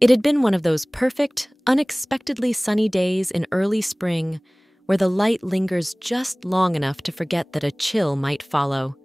It had been one of those perfect, unexpectedly sunny days in early spring where the light lingers just long enough to forget that a chill might follow.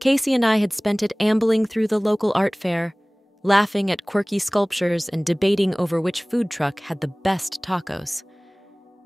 Casey and I had spent it ambling through the local art fair, laughing at quirky sculptures and debating over which food truck had the best tacos.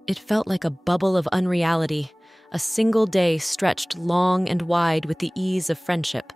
It felt like a bubble of unreality, a single day stretched long and wide with the ease of friendship.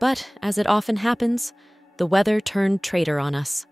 But, as it often happens, the weather turned traitor on us.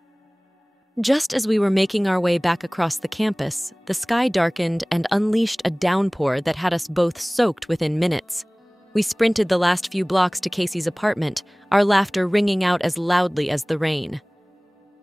Just as we were making our way back across the campus, the sky darkened and unleashed a downpour that had us both soaked within minutes. We sprinted the last few blocks to Casey's apartment, our laughter ringing out as loudly as the rain.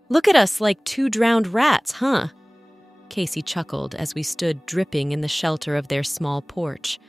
Look at us like two drowned rats, huh? Casey chuckled as we stood dripping in the shelter of their small porch.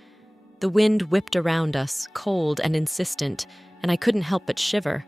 The wind whipped around us, cold and insistent, and I couldn't help but shiver.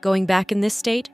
Going back in this state?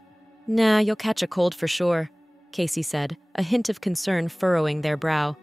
Nah, you'll catch a cold for sure, Casey said, a hint of concern furrowing their brow.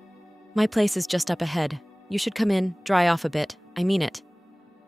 My place is just up ahead. You should come in, dry off a bit. I mean it.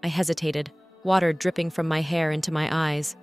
I hesitated, water dripping from my hair into my eyes.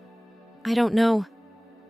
I don't know.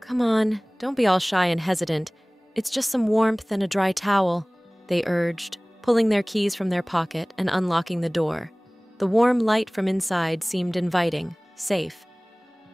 Come on, don't be all shy and hesitant. It's just some warmth and a dry towel, they urged, pulling their keys from their pocket and unlocking the door. The warm light from inside seemed inviting, safe.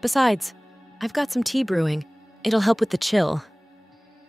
Besides, I've got some tea brewing. It'll help with the chill.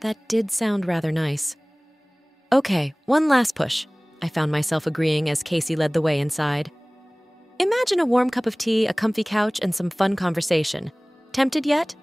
That did sound rather nice. Okay, one last push, I found myself agreeing as Casey led the way inside. Imagine a warm cup of tea, a comfy couch, and some fun conversation. Tempted yet?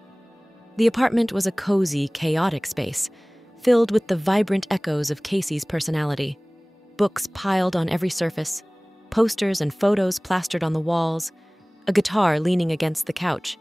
The apartment was a cozy, chaotic space, filled with the vibrant echoes of Casey's personality. Books piled on every surface, posters and photos plastered on the walls, a guitar leaning against the couch.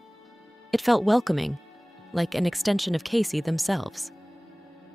It felt welcoming, like an extension of Casey themselves.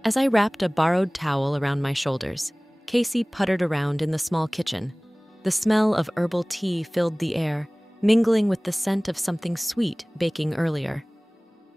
As I wrapped a borrowed towel around my shoulders, Casey puttered around in the small kitchen. The smell of herbal tea filled the air, mingling with the scent of something sweet baking earlier.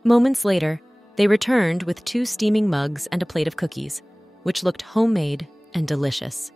Moments later, they returned with two steaming mugs and a plate of cookies, which looked homemade and delicious.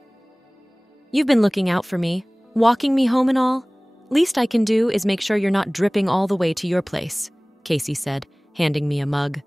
You've been looking out for me, walking me home and all. Least I can do is make sure you're not dripping all the way to your place, Casey said, handing me a mug.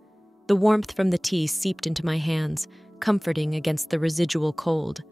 The warmth from the tea seeped into my hands, comforting against the residual cold.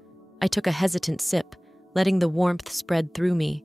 I took a hesitant sip, letting the warmth spread through me.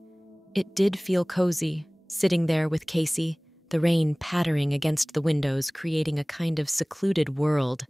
It did feel cozy, sitting there with Casey, the rain pattering against the windows, creating a kind of secluded world.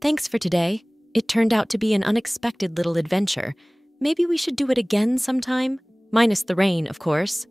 Thanks for today. It turned out to be an unexpected little adventure. Maybe we should do it again sometime? Minus the rain, of course,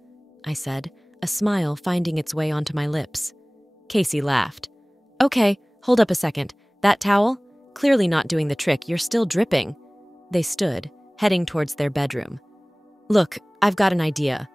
I said, a smile finding its way onto my lips. Casey laughed. Okay, hold up a second. That towel? Clearly not doing the trick, you're still dripping. They stood, heading towards their bedroom. Look, I've got an idea.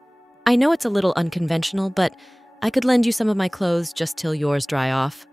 I know it's a little unconventional, but I could lend you some of my clothes just till yours dry off.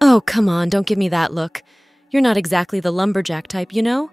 Oh, come on, don't give me that look. You're not exactly the lumberjack type, you know?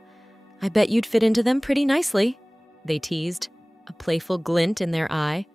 I bet you'd fit into them pretty nicely, they teased, a playful glint in their eye.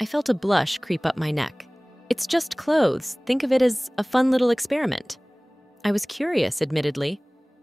I felt a blush creep up my neck. It's just clothes. Think of it as a fun little experiment. I was curious, admittedly.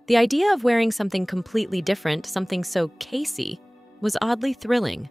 The idea of wearing something completely different, something so Casey, was oddly thrilling.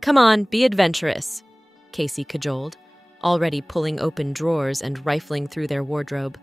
Come on, be adventurous, Casey cajoled, already pulling open drawers and rifling through their wardrobe.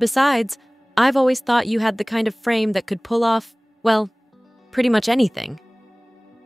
Besides, I've always thought you had the kind of frame that could pull off, well, pretty much anything.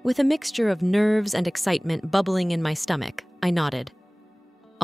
With a mixture of nerves and excitement bubbling in my stomach, I nodded.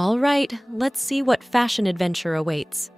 All right, let's see what fashion adventure awaits.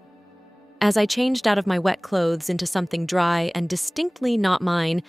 As I changed out of my wet clothes into something dry and distinctly not mine,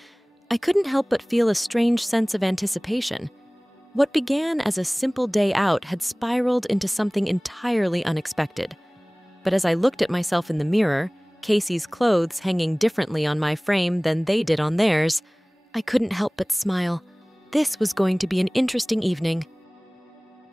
I couldn't help but feel a strange sense of anticipation. What began as a simple day out had spiraled into something entirely unexpected. But as I looked at myself in the mirror, Casey's clothes hanging differently on my frame than they did on theirs, I couldn't help but smile. This was going to be an interesting evening.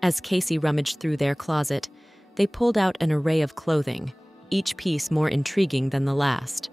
As Casey rummaged through their closet, they pulled out an array of clothing each piece more intriguing than the last.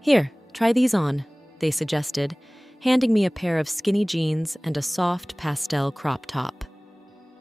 Here, try these on, they suggested, handing me a pair of skinny jeans and a soft pastel crop top.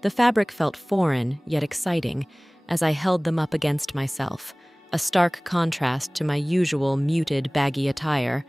The fabric felt foreign, yet exciting, as I held them up against myself, a stark contrast to my usual muted, baggy attire.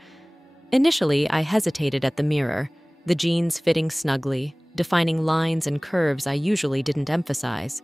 Initially, I hesitated at the mirror, the jeans fitting snugly, defining lines and curves I usually didn't emphasize.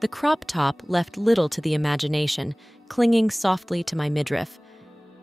The crop top left little to the imagination, clinging softly to my midriff.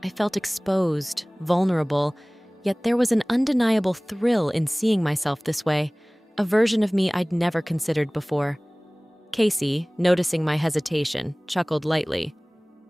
I felt exposed, vulnerable, yet there was an undeniable thrill in seeing myself this way, a version of me I'd never considered before. Casey, noticing my hesitation, chuckled lightly.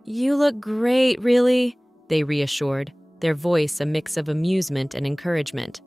You look great, really, they reassured, their voice a mix of amusement and encouragement.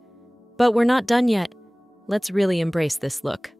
But we're not done yet. Let's really embrace this look.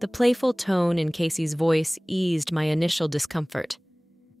The playful tone in Casey's voice eased my initial discomfort.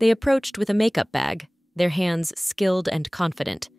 They approached with a makeup bag, their hands skilled and confident.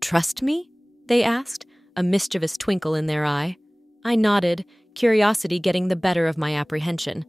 Trust me? They asked, a mischievous twinkle in their eye. I nodded, curiosity getting the better of my apprehension.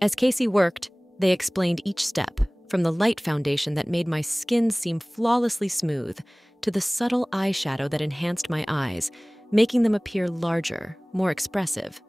As Casey worked, they explained each step, from the light foundation that made my skin seem flawlessly smooth to the subtle eyeshadow that enhanced my eyes, making them appear larger, more expressive.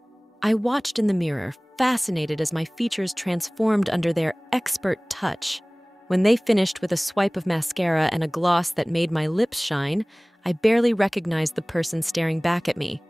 I watched in the mirror, fascinated as my features transformed under their expert touch. When they finished with a swipe of mascara and a gloss that made my lips shine, I barely recognized the person staring back at me.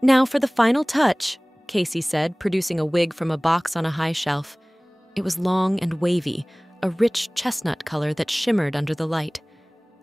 Now for the final touch, Casey said, producing a wig from a box on a high shelf. It was long and wavy, a rich chestnut color that shimmered under the light.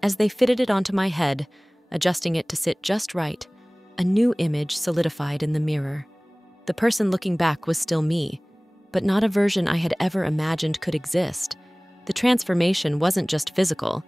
As they fitted it onto my head, adjusting it to sit just right, a new image solidified in the mirror. The person looking back was still me, but not a version I had ever imagined could exist. The transformation wasn't just physical.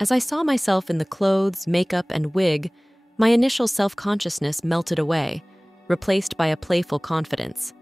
As I saw myself in the clothes, makeup, and wig, my initial self consciousness melted away, replaced by a playful confidence.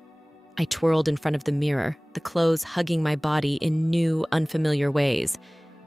I twirled in front of the mirror, the clothes hugging my body in new, unfamiliar ways.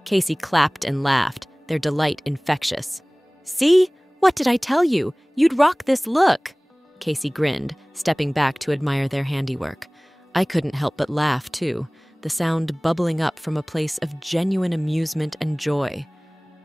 Casey clapped and laughed, their delight infectious. See? What did I tell you? You'd rock this look. Casey grinned, stepping back to admire their handiwork. I couldn't help but laugh, too, the sound bubbling up from a place of genuine amusement and joy.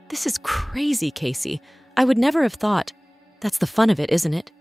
This is crazy, Casey. I would never have thought. That's the fun of it, isn't it?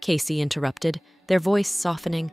Casey interrupted, their voice softening.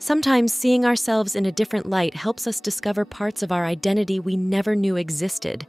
Sometimes seeing ourselves in a different light helps us discover parts of our identity we never knew existed.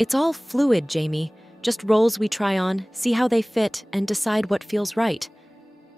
It's all fluid, Jamie. Just roles we try on, see how they fit, and decide what feels right.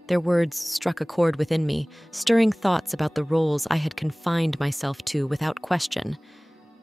Their words struck a chord within me, stirring thoughts about the roles I had confined myself to without question.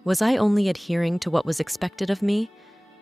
Was I only adhering to what was expected of me?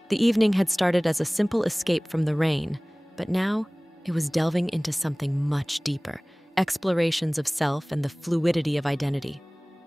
The evening had started as a simple escape from the rain, but now it was delving into something much deeper explorations of self and the fluidity of identity.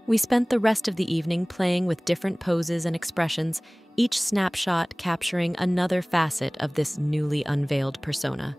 We spent the rest of the evening playing with different poses and expressions, each snapshot capturing another facet of this newly unveiled persona.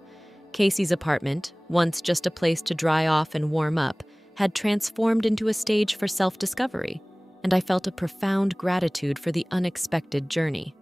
Casey's apartment, once just a place to dry off and warm up, had transformed into a stage for self discovery, and I felt a profound gratitude for the unexpected journey.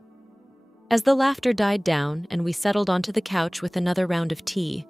As the laughter died down and we settled onto the couch with another round of tea,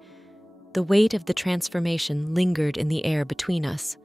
the weight of the transformation lingered in the air between us.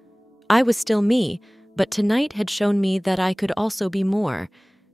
I was still me, but tonight had shown me that I could also be more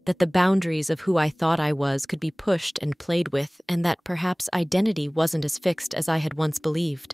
that the boundaries of who I thought I was could be pushed and played with, and that perhaps identity wasn't as fixed as I had once believed.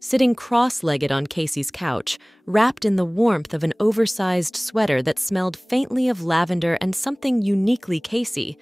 Sitting cross legged on Casey's couch, wrapped in the warmth of an oversized sweater that smelled faintly of lavender and something uniquely Casey,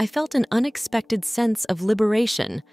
I felt an unexpected sense of liberation.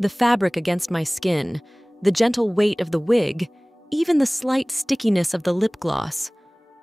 The fabric against my skin, the gentle weight of the wig, even the slight stickiness of the lip gloss.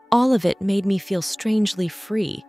All of it made me feel strangely free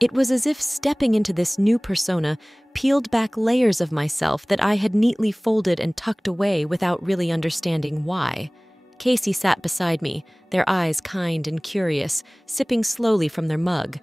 it was as if stepping into this new persona peeled back layers of myself that I had neatly folded and tucked away without really understanding why. Casey sat beside me, their eyes kind and curious, sipping slowly from their mug.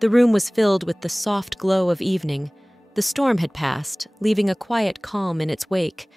The room was filled with the soft glow of evening. The storm had passed, leaving a quiet calm in its wake.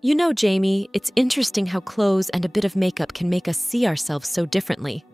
You know, Jamie, it's interesting how clothes and a bit of makeup can make us see ourselves so differently,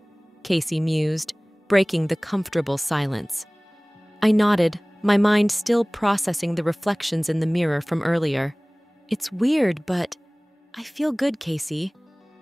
Casey mused, breaking the comfortable silence. I nodded, my mind still processing the reflections in the mirror from earlier. It's weird, but I feel good, Casey.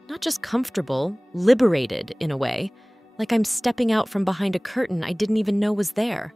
Not just comfortable, liberated in a way, like I'm stepping out from behind a curtain I didn't even know was there.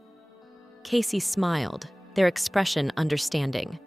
Casey smiled, their expression understanding.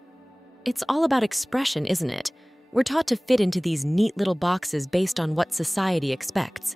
It's all about expression, isn't it? We're taught to fit into these neat little boxes based on what society expects.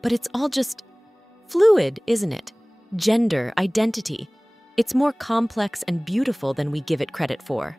But it's all just fluid, isn't it? Gender, identity. It's more complex and beautiful than we give it credit for.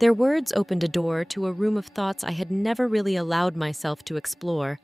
Their words opened a door to a room of thoughts I had never really allowed myself to explore,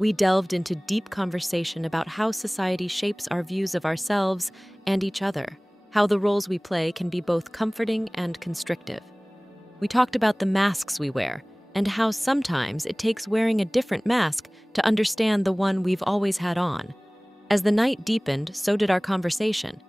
We delved into deep conversation about how society shapes our views of ourselves and each other, how the roles we play can be both comforting and constrictive. We talked about the masks we wear and how sometimes it takes wearing a different mask to understand the one we've always had on. As the night deepened, so did our conversation.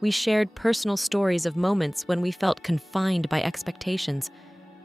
We shared personal stories of moments when we felt confined by expectations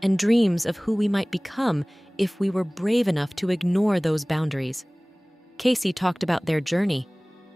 and dreams of who we might become if we were brave enough to ignore those boundaries. Casey talked about their journey,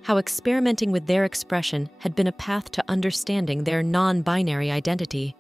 how experimenting with their expression had been a path to understanding their non binary identity.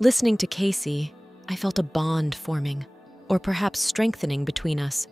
Listening to Casey, I felt a bond forming, or perhaps strengthening between us.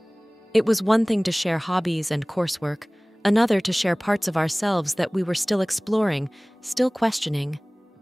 It was one thing to share hobbies and coursework, another to share parts of ourselves that we were still exploring, still questioning.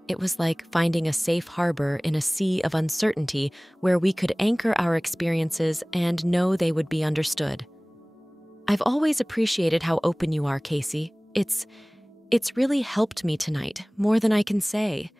It was like finding a safe harbor in a sea of uncertainty where we could anchor our experiences and know they would be understood. I've always appreciated how open you are, Casey. It's it's really helped me tonight, more than I can say.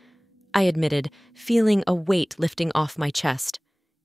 I admitted, feeling a weight lifting off my chest.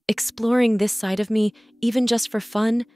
Exploring this side of me, even just for fun,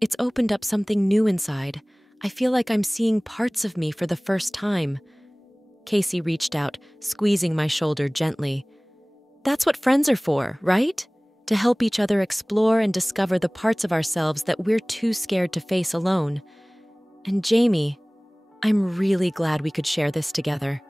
it's opened up something new inside. I feel like I'm seeing parts of me for the first time. Casey reached out, squeezing my shoulder gently. That's what friends are for, right? To help each other explore and discover the parts of ourselves that we're too scared to face alone. And Jamie, I'm really glad we could share this together.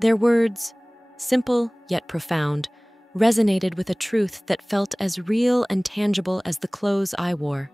Their words, simple yet profound, resonated with a truth that felt as real and tangible as the clothes I wore.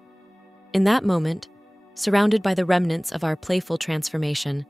In that moment, surrounded by the remnants of our playful transformation,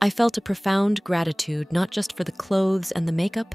I felt a profound gratitude not just for the clothes and the makeup,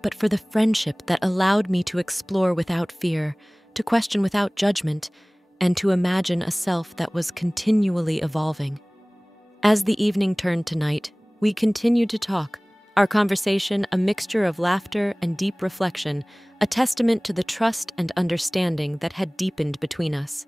but for the friendship that allowed me to explore without fear, to question without judgment, and to imagine a self that was continually evolving. As the evening turned to night, we continued to talk, our conversation a mixture of laughter and deep reflection, a testament to the trust and understanding that had deepened between us.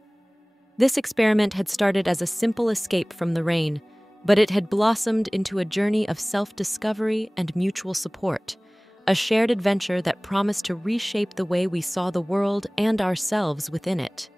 This experiment had started as a simple escape from the rain, but it had blossomed into a journey of self discovery and mutual support, a shared adventure that promised to reshape the way we saw the world and ourselves within it.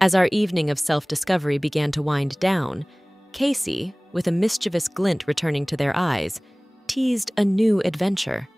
As our evening of self discovery began to wind down, Casey, with a mischievous glint returning to their eyes, teased a new adventure.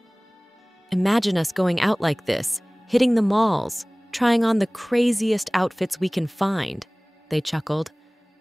Imagine us going out like this, hitting the malls, trying on the craziest outfits we can find, they chuckled,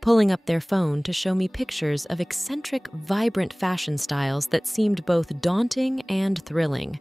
pulling up their phone to show me pictures of eccentric, vibrant fashion styles that seemed both daunting and thrilling.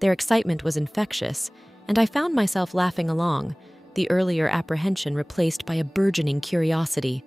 Their excitement was infectious, and I found myself laughing along, the earlier apprehension replaced by a burgeoning curiosity.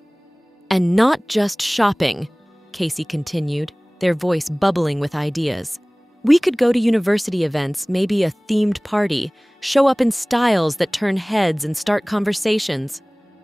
And not just shopping, Casey continued, their voice bubbling with ideas. We could go to university events, maybe a themed party, show up in styles that turn heads and start conversations.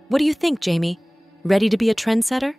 What do you think, Jamie? Ready to be a trendsetter?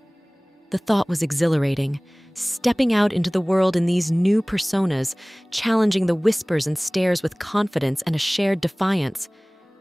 The thought was exhilarating, stepping out into the world in these new personas, challenging the whispers and stares with confidence and a shared defiance.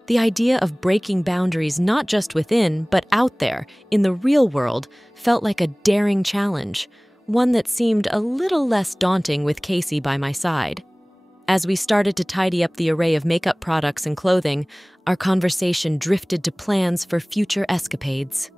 The idea of breaking boundaries not just within, but out there, in the real world, felt like a daring challenge, one that seemed a little less daunting with Casey by my side. As we started to tidy up the array of makeup products and clothing, our conversation drifted to plans for future escapades.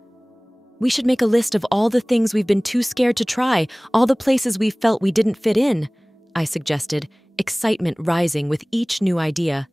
We should make a list of all the things we've been too scared to try, all the places we felt we didn't fit in, I suggested, excitement rising with each new idea.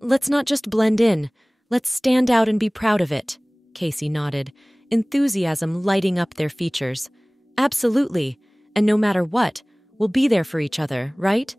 Let's not just blend in, let's stand out and be proud of it, Casey nodded, enthusiasm lighting up their features. Absolutely, and no matter what, we'll be there for each other, right?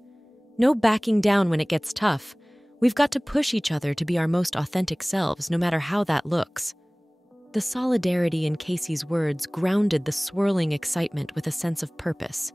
No backing down when it gets tough. We've got to push each other to be our most authentic selves, no matter how that looks. The solidarity in Casey's words grounded the swirling excitement with a sense of purpose.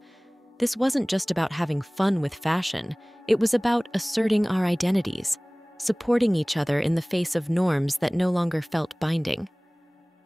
This wasn't just about having fun with fashion, it was about asserting our identities, supporting each other in the face of norms that no longer felt binding.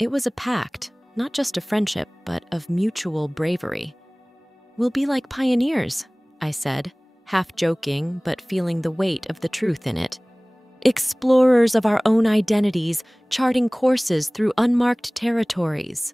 It was a pact, not just a friendship, but of mutual bravery. We'll be like pioneers, I said, half joking, but feeling the weight of the truth in it explorers of our own identities, charting courses through unmarked territories.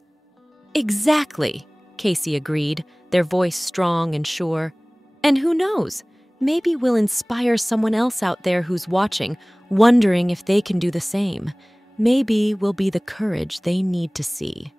Exactly, Casey agreed, their voice strong and sure. And who knows, maybe we'll inspire someone else out there who's watching, wondering if they can do the same. maybe we'll be the courage they need to see.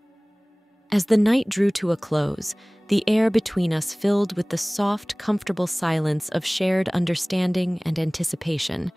As the night drew to a close, the air between us filled with the soft, comfortable silence of shared understanding and anticipation.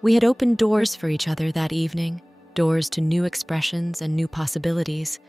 We had opened doors for each other that evening, doors to new expressions and new possibilities.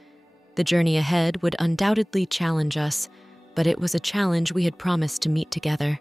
The journey ahead would undoubtedly challenge us, but it was a challenge we had promised to meet together.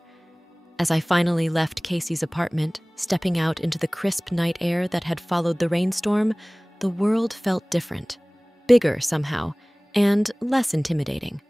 As I finally left Casey's apartment, stepping out into the crisp night air that had followed the rainstorm, the world felt different, bigger somehow, and less intimidating.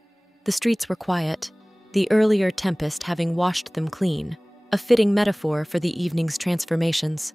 The streets were quiet, the earlier tempest having washed them clean, a fitting metaphor for the evening's transformations.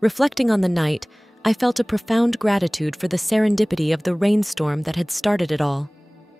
Reflecting on the night, I felt a profound gratitude for the serendipity of the rainstorm that had started it all.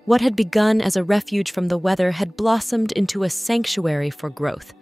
What had begun as a refuge from the weather had blossomed into a sanctuary for growth.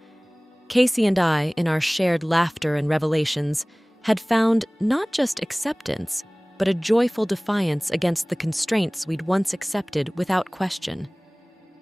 Casey and I, in our shared laughter and revelations, had found not just acceptance, but a joyful defiance against the constraints we'd once accepted without question.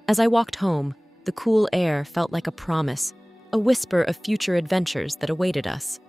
As I walked home, the cool air felt like a promise, a whisper of future adventures that awaited us.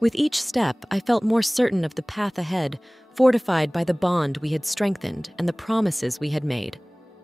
With each step, I felt more certain of the path ahead, fortified by the bond we had strengthened and the promises we had made.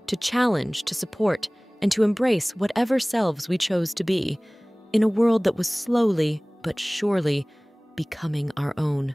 To challenge, to support, and to embrace whatever selves we chose to be, in a world that was slowly, but surely, becoming our own.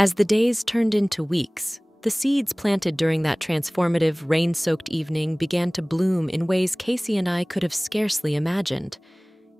As the days turned into weeks, the seeds planted during that transformative, rain soaked evening began to bloom in ways Casey and I could have scarcely imagined.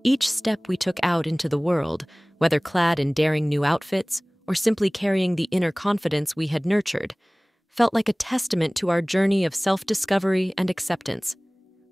Each step we took out into the world, whether clad in daring new outfits or simply carrying the inner confidence we had nurtured, felt like a testament to our journey of self discovery and acceptance.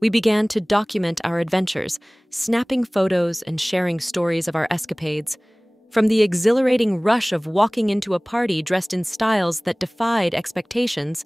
We began to document our adventures, snapping photos and sharing stories of our escapades from the exhilarating rush of walking into a party dressed in styles that defied expectations,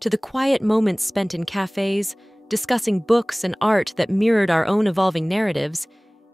to the quiet moments spent in cafes, discussing books and art that mirrored our own evolving narratives,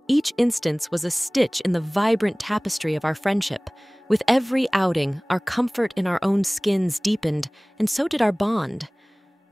each instance was a stitch in the vibrant tapestry of our friendship. With every outing, our comfort in our own skins deepened, and so did our bond.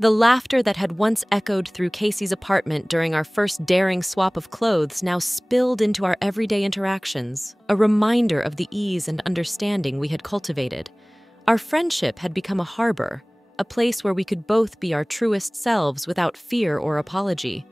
The laughter that had once echoed through Casey's apartment during our first daring swap of clothes now spilled into our everyday interactions, a reminder of the ease and understanding we had cultivated. Our friendship had become a harbor, a place where we could both be our truest selves without fear or apology.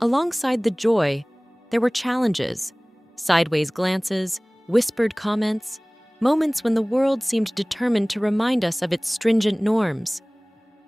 Alongside the joy, there were challenges sideways glances, whispered comments, moments when the world seemed determined to remind us of its stringent norms.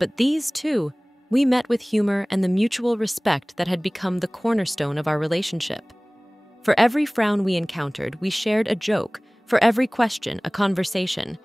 But these, too, we met with humor and the mutual respect that had become the cornerstone of our relationship. For every frown we encountered, we shared a joke, for every question, a conversation.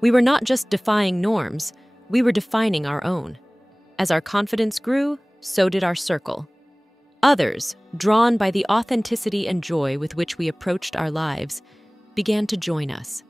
We were not just defying norms, we were defining our own. As our confidence grew, so did our circle. Others, drawn by the authenticity and joy with which we approached our lives, began to join us.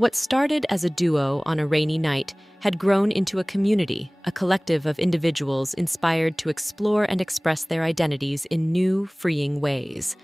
What started as a duo on a rainy night had grown into a community, a collective of individuals inspired to explore and express their identities in new, freeing ways.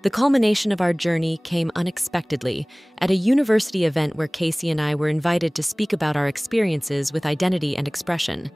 The culmination of our journey came unexpectedly at a university event where Casey and I were invited to speak about our experiences with identity and expression.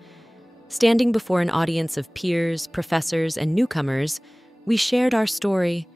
Standing before an audience of peers, professors, and newcomers, we shared our story,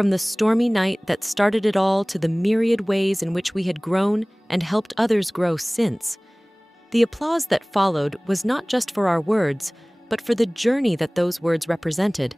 from the stormy night that started it all to the myriad ways in which we had grown and helped others grow since. The applause that followed was not just for our words, but for the journey that those words represented.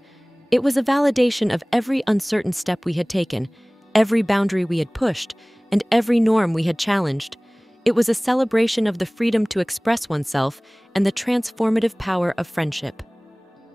It was a validation of every uncertain step we had taken, every boundary we had pushed, and every norm we had challenged. It was a celebration of the freedom to express oneself and the transformative power of friendship.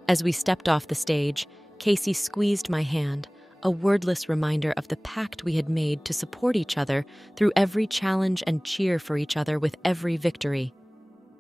As we stepped off the stage, Casey squeezed my hand a wordless reminder of the pact we had made to support each other through every challenge and cheer for each other with every victory.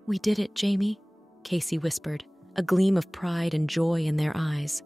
We did it, Jamie, Casey whispered, a gleam of pride and joy in their eyes.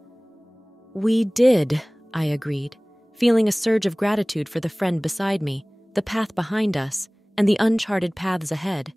We did, I agreed, feeling a surge of gratitude for the friend beside me, the path behind us, and the uncharted paths ahead.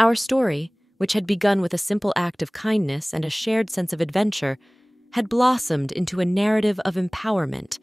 Our story, which had begun with a simple act of kindness and a shared sense of adventure, had blossomed into a narrative of empowerment,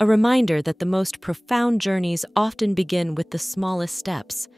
a reminder that the most profound journeys often begin with the smallest steps.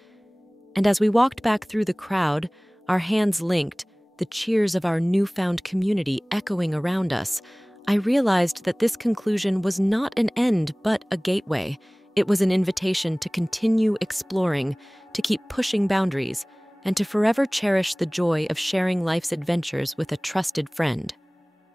And as we walked back through the crowd, our hands linked, the cheers of our newfound community echoing around us, I realized that this conclusion was not an end but a gateway, It was an invitation to continue exploring, to keep pushing boundaries, and to forever cherish the joy of sharing life's adventures with a trusted friend.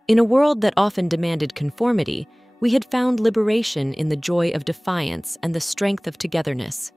In a world that often demanded conformity, we had found liberation in the joy of defiance and the strength of togetherness.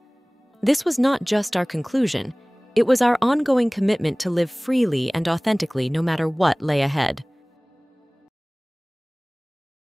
This was not just our conclusion, it was our ongoing commitment to live freely and authentically no matter what lay ahead.